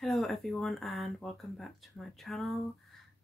Hello everyone and welcome back to my channel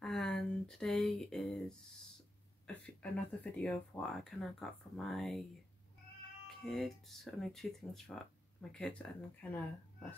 and today is another video of what I kind of got for my kids. Only two things for my kids and kind of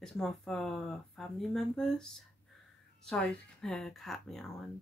it's more for family members. Sorry if you can hear cat meowing.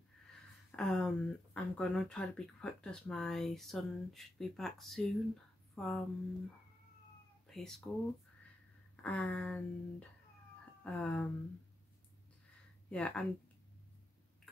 Um, I'm going to try to be quick as my son should be back soon from play school and um yeah i'm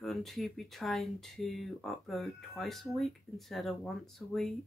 going to be trying to upload twice a week instead of once a week.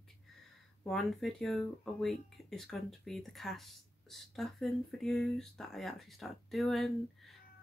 One video a week is going to be the cash stuffing videos that i actually started doing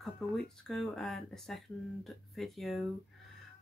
a couple of weeks ago and a second video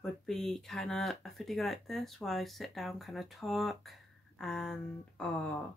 would be kind of a video like this where i sit down kind of talk and or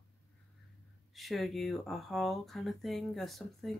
show you a haul kind of thing or something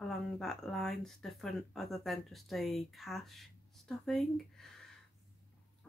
along that lines different other than just a cash stuffing.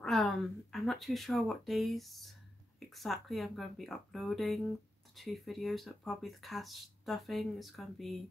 Um i'm not too sure what days exactly i'm going to be uploading the two videos that probably the cash stuffing is going to be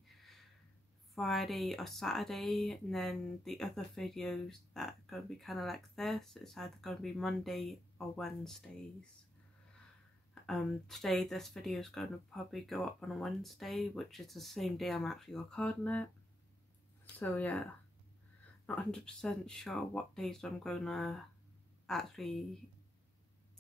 friday or saturday and then the other videos that are going to be kind of like this it's either going to be monday or wednesdays um today this video is going to probably go up on a wednesday which is the same day i'm actually recording it. So yeah. Not 100 percent sure what days i'm gonna actually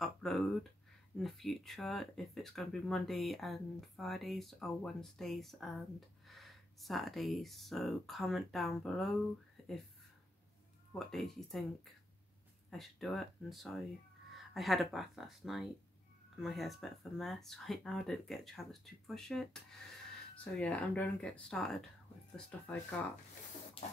upload in the future if it's going to be monday and fridays or wednesdays and saturdays. So comment down below if what days you think i should do it. And sorry i had a bath last night my hair's a bit of a mess right now. I didn't get a chance to brush it. So yeah, I'm going to get started with the stuff I got.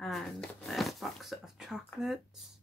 And a box of chocolates.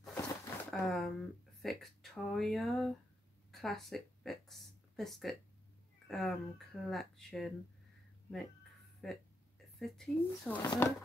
Um, Victoria Classic Bix Biscuit um, Collection McVitie's or whatever.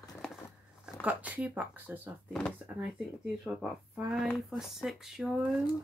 I've got two boxes of these and I think these were about five or six euro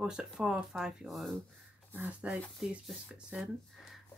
is it four or five euro has the, these biscuits in.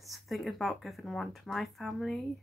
So thinking about giving one to my family.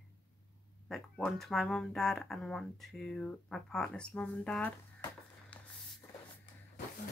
Like one to my mum and dad and one to my partner's mum and dad.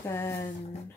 Then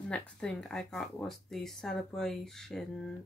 next thing I got was the celebration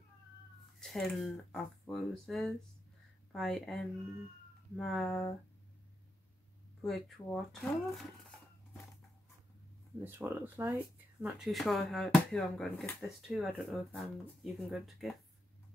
tin of roses by Emma Bridgewater this is what it looks like. I'm not too sure how, who I'm going to give this to. I don't know if I'm even going to give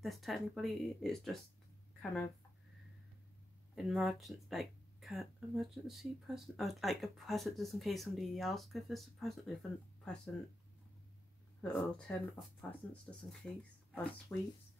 this to anybody. It's just kind of emergent, like emergency present, or like a present just in case somebody else gives us a present. We a present little tin of presents just in case, or sweets.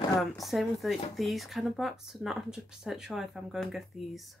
Um, same with the, these kind of boxes. Not 100% sure if I'm going to give these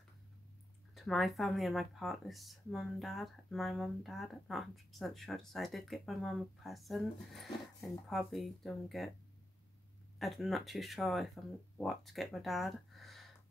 to my family and my partner's mum and dad my mum and dad I'm not 100% sure so I did get my mum a present and probably don't get I'm not too sure if I'm what to get my dad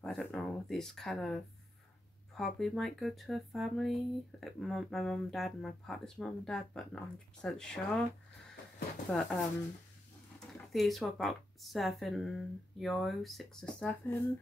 but I don't know these kind of probably might go to a family like my mum and dad and my partner's mum and dad but not 100% sure. But um these were about seven euro six or seven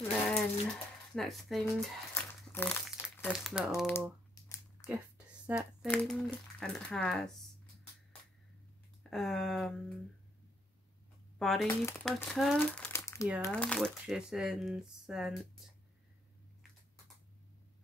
then next thing is this little gift set thing and it has um, body butter here which is in scent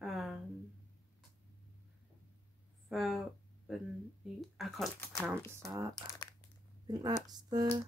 um, I can't pronounce that. I think that's the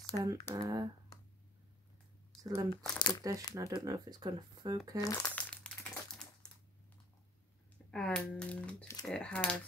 scent there it's a limited edition. I don't know if it's going to focus. And it has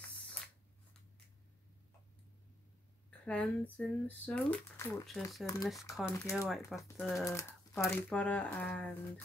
cleansing soap, which is in this con here, right above the body butter, and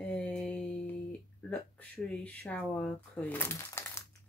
a luxury shower cream,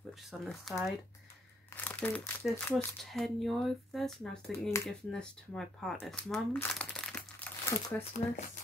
which is on the side. I think this was 10 euro for this, and I was thinking of giving this to my partner's mum for Christmas.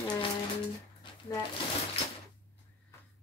Then next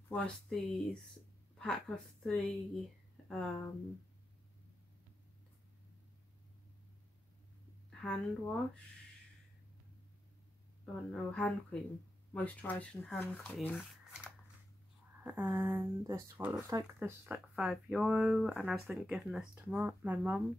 was these pack of three um, hand wash, oh no, hand cream, moisturising hand cream. And this what looks like. This is like five euro, and I was thinking of giving this to my mum,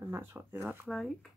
and that's what they look like.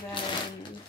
Then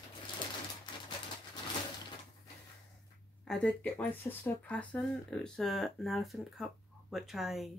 I did get my sister a present. It was a, an elephant cup, which I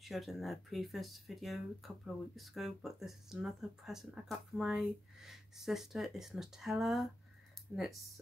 showed in the previous video a couple of weeks ago. But this is another present I got for my sister. It's Nutella, and it's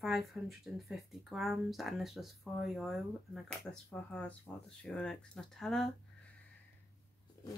550 grams, and this was 4 euro. And I got this for her as well. She likes Nutella.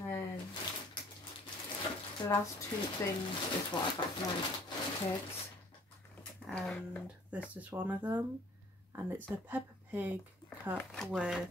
And the last two things is what I got for my kids. And this is one of them. And it's a Peppa Pig cup with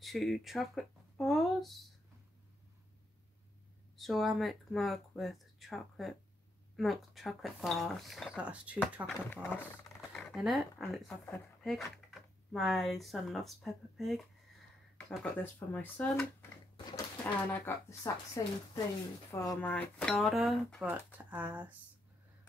two chocolate bars. Ceramic mug with chocolate milk chocolate bars. So that's two chocolate bars in it. And it's a Peppa Pig. My son loves Peppa Pig. So I got this for my son and I got the exact same thing for my daughter but as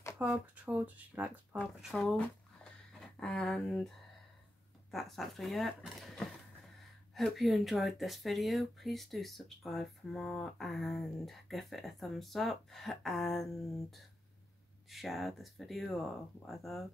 Paw Patrol, she likes Paw Patrol and that's actually it. Hope you enjoyed this video. Please do subscribe for more and give it a thumbs up and share this video or whatever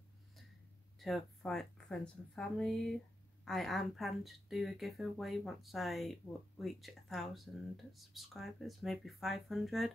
to friends and family. I am planning to do a giveaway once I reach a thousand subscribers, maybe 500.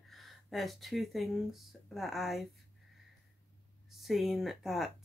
There's two things that I've seen that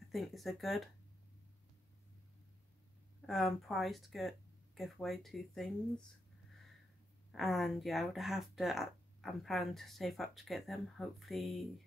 I think is a good um, prize to get give away two things and yeah I would have to I'm planning to save up to get them hopefully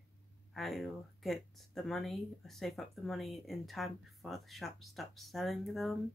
I'll get the money or save up the money in time before the shop stops selling them.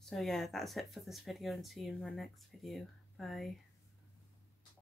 So yeah that's it for this video and see you in my next video. Bye